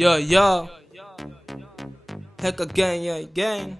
Yo, yo. Heck again, yeah, gang.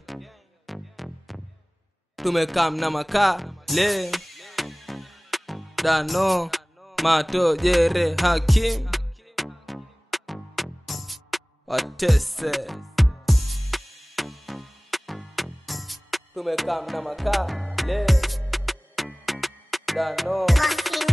Tumekaa na makaa le Dano Mato Jere Hakim. Watese. Tumekaa na makaa le Dano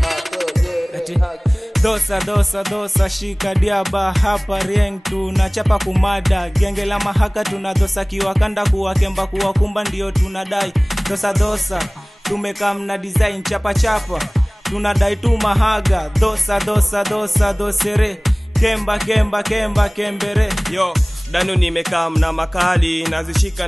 Mato Jere Hakim dosa dosa dosa shika diaba. Hapa rieng tunachapa kumada. Genge la mahaka tunadosa kiwakanda kuwakemba kuwakumba ndio tunadai. Dosa dosa tumekam mna design chapa chapa. Tunadai tu mahaga. Dosa dosa dosa dosere. Kemba kemba kemba kembere. Yo danu nimekaa mna makali nazishika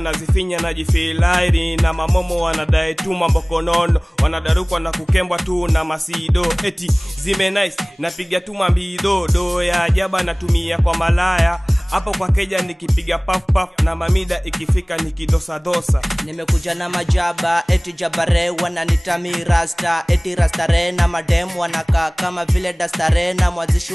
nazifinya najifilairi na mamomo wanadai tu mambo konono. Wanadarukwa na kukembwa tu na masido. Eti zime nice napiga tu mambido. Do ya ajaba natumia kwa malaya hapo kwa keja nikipiga paf paf na mamida ikifika nikidosadosa nimekuja na majaba eti jabare wananitami rasta eti rastare na madem wanakaa kama vile dastare na mwazishi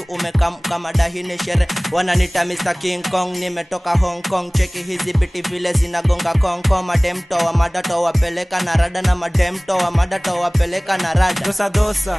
umekam kama dahini shere. Wananita Mr. King Kong nimetoka Hong Kong cheki hizi biti vile zinagonga konko madem toa mada towapeleka na rada na madem toa mada towapeleka na rada. Dosa dosa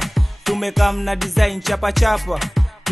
design chapa chapa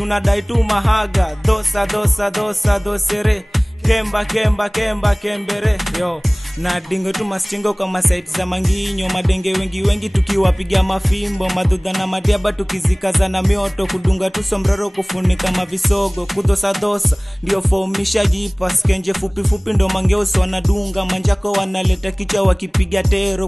tunadai tu mahaga. Dosa dosa dosa dosere. Kemba kemba kemba kembere. Yo na dingo tu mastingo kama site za manginyo. Madenge wengi wengi tukiwapiga mafimbo. Madhudha na madiaba tukizikaza na mioto. Kudunga tu sombrero kufunika mavisogo. Kudosadosa ndio fomisha jipa. Skenje fupi fupi ndo mangeusi wanadunga. Manjako wanaleta kicha wakipiga tero.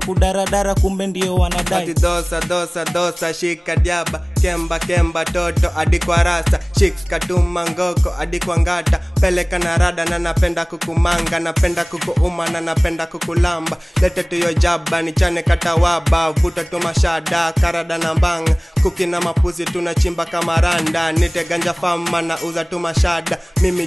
Kudaradara kumbe ndio wanadai. Dosa dosa dosa shika diaba kemba kemba toto hadi kwa rasa shika tu mangoko hadi kwa ngata. Peleka na rada na napenda kukumanga napenda kukuuma na napenda kukulamba. Lete tuyo jaba nichane katawaba vuta tu mashada karada na mbanga. Kuki na mapuzi tunachimba kama randa. Nite ganja fama na uza tu mashada. Mimi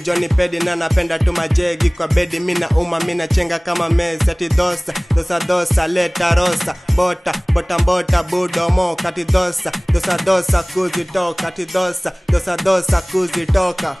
joni Pedi na napenda tu majegi. Kwa bedi mina uma mina chenga kama mezi. Ati dosa dosa dosa leta rosa. Bota bota bota budomo kati dosa. Dosa dosa kuzitoka tidosa dosa dosa dosa kuzitoka.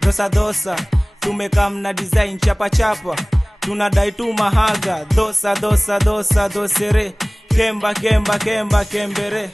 Dosa dosa tumekam na design chapa chapa. Tunadai tu mahaga dosa dosa dosa dosere. Kemba kemba kemba kembere